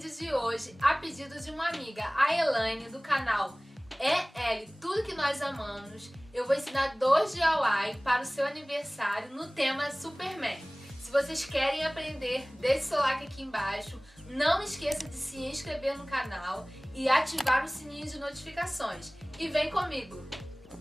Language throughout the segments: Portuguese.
vídeo de hoje, a pedido de uma amiga, a Elaine, do canal EL Tudo Que Nós Amamos, eu vou ensinar dois DIY para o seu aniversário no tema Superman. Se vocês querem aprender, deixe seu like aqui embaixo. Não esqueça de se inscrever no canal e ativar o sininho de notificações. E vem comigo!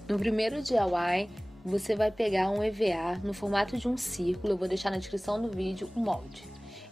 No primeiro DIY, você vai pegar um EVA no formato de um círculo, eu vou deixar na descrição do vídeo o molde,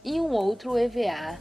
e um outro EVA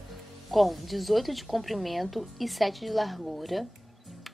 com 18 de comprimento e 7 de largura,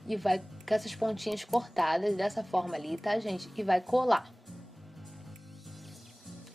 e vai com essas pontinhas cortadas dessa forma ali, tá, gente? E vai colar.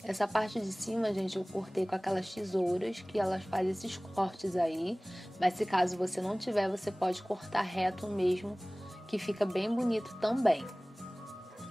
Essa parte de cima, gente, eu cortei com aquelas tesouras que elas fazem esses cortes aí. Mas se caso você não tiver, você pode cortar reto mesmo, que fica bem bonito também.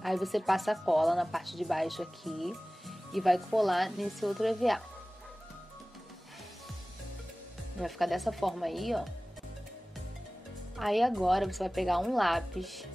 Aí você passa a cola na parte de baixo aqui e vai colar nesse outro EVA. Vai ficar dessa forma aí, ó. Aí agora você vai pegar um lápis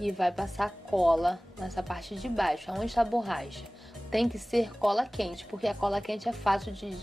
e vai passar cola nessa parte de baixo, onde está a borracha. Tem que ser cola quente, porque a cola quente é fácil de,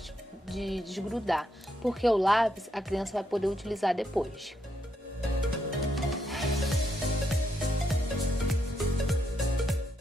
de desgrudar, porque o lápis a criança vai poder utilizar depois.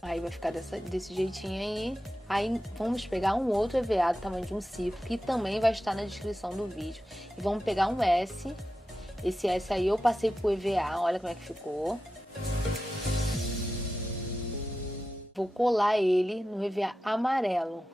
Aí vai ficar dessa, desse jeitinho aí. Aí vamos pegar um outro EVA do tamanho de um círculo, que também vai estar na descrição do vídeo. E vamos pegar um S. Esse S aí eu passei pro EVA, olha como é que ficou. Vou colar ele no EVA amarelo.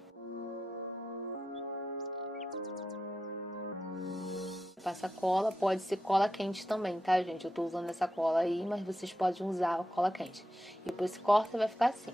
passa cola, pode ser cola quente também, tá, gente? Eu tô usando essa cola aí, mas vocês podem usar a cola quente. E depois corta, vai ficar assim.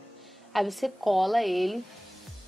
Aí você cola ele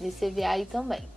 EVA aí também.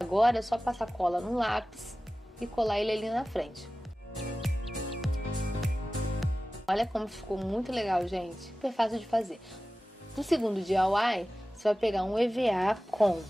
Agora é só passar cola no lápis e colar ele ali na frente. Olha como ficou muito legal, gente. Super fácil de fazer. No segundo DIY, você vai pegar um EVA com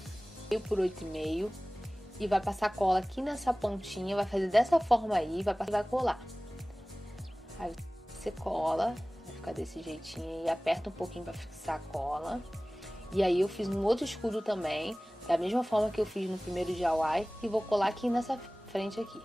meio por 8,5 e vai passar cola aqui nessa pontinha, vai fazer dessa forma aí, vai, vai colar. Aí você cola, vai ficar desse jeitinho e aperta um pouquinho para fixar a cola. E aí eu fiz um outro escudo também, da mesma forma que eu fiz no primeiro DIY e vou colar aqui nessa frente aqui.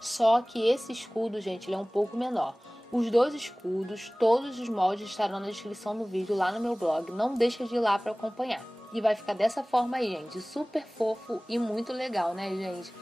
Só que esse escudo, gente, ele é um pouco menor. Os dois escudos, todos os moldes estarão na descrição do vídeo lá no meu blog. Não deixa de ir lá para acompanhar. E vai ficar dessa forma aí, gente. Super fofo e muito legal, né, gente?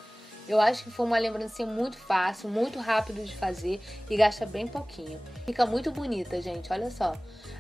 Eu acho que foi uma lembrancinha muito fácil, muito rápido de fazer e gasta bem pouquinho. Fica muito bonita, gente, olha só.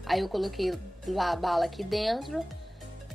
Aí eu coloquei a bala aqui dentro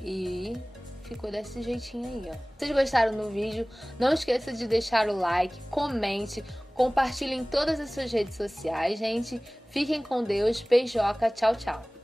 e ficou desse jeitinho aí, ó. Vocês gostaram do vídeo, não esqueça de deixar o like, comente, compartilhe em todas as suas redes sociais, gente. Fiquem com Deus, beijoca, tchau, tchau.